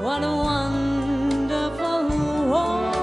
What a wonderful world.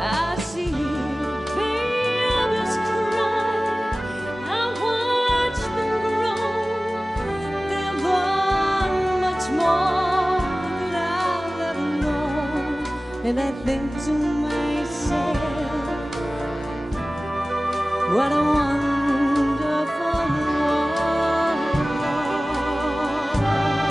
I see babies cry. I watch them grow. They want much more than I'll ever know. And I think to myself, what a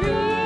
你。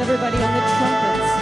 everybody on the trumpets.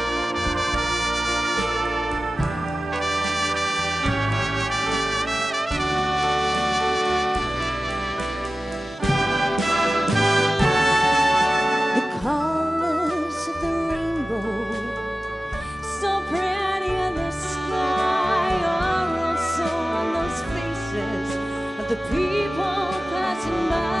the people passing by.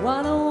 101.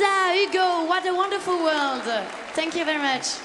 Lisa, Hugo, what a wonderful world. Thank you very much.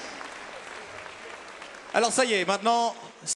Alors ça y est, maintenant,